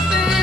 nothing